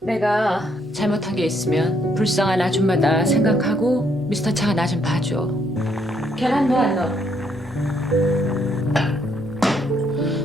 내가 잘못한 게 있으면 불쌍한 아줌마다 생각하고 미스터 차가 나 좀 봐줘. 계란도 안 넣어?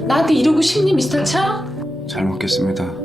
나한테 이러고 싶니 미스터 차? 잘 먹겠습니다.